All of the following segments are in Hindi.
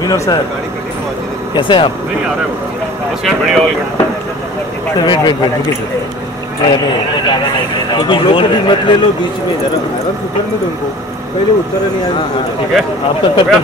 विनोद सर कैसे हैं आप? नहीं आ रहा है। सर वेट वेट वेट रुकिए सर। अभी तो कुछ बोल रहे मत ले लो बीच में जरा आराम से उनको। पहले उतर नहीं आए ठीक है। आपका कब तक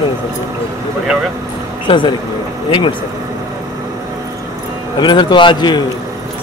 बढ़िया हो गया। सर सर एक मिनट सर। अभिनव सर तो आज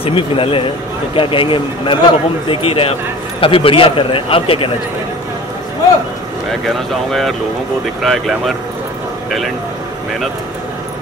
सेमीफिनाले हैं तो क्या कहेंगे मैम का परफॉर्मेंस देख ही रहे हैं आप काफ़ी बढ़िया कर रहे हैं। आप क्या कहना चाहेंगे? मैं कहना चाहूँगा यार लोगों को दिख रहा है ग्लैमर टैलेंट मेहनत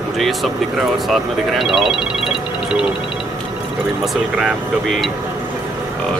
मुझे ये सब दिख रहा है और साथ में दिख रहे हैं घाव जो कभी मसल क्रैम्प कभी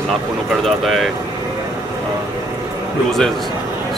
नाखून उखड़ जाता है ब्रूजेज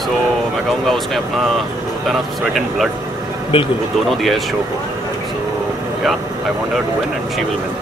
सो मैं कहूँगा उसने अपना होता है ना स्वेट एंड ब्लड बिल्कुल। वो दोनों दिया है इस शो को। So yeah I want to win and she will win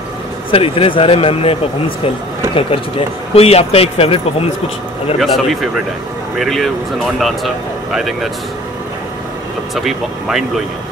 sir इतने सारे मैम ने परफॉर्मेंस कर, कर कर चुके हैं। कोई आपका एक फेवरेट परफॉर्मेंस कुछ अगर सभी फेवरेट हैं। मेरे लिए a non dancer I think that's मतलब सभी माइंड ब्लोइंग है।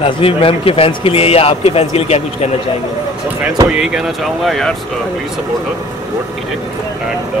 नाजमी मैम के फैंस के लिए या आपके फैंस के लिए क्या कुछ कहना चाहेंगे? तो फैंस को यही कहना चाहूँगा यार प्लीज़ सपोर्ट हर वोट कीजिए and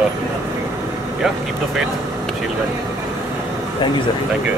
yeah keep the faith Sheel thank you sir thank you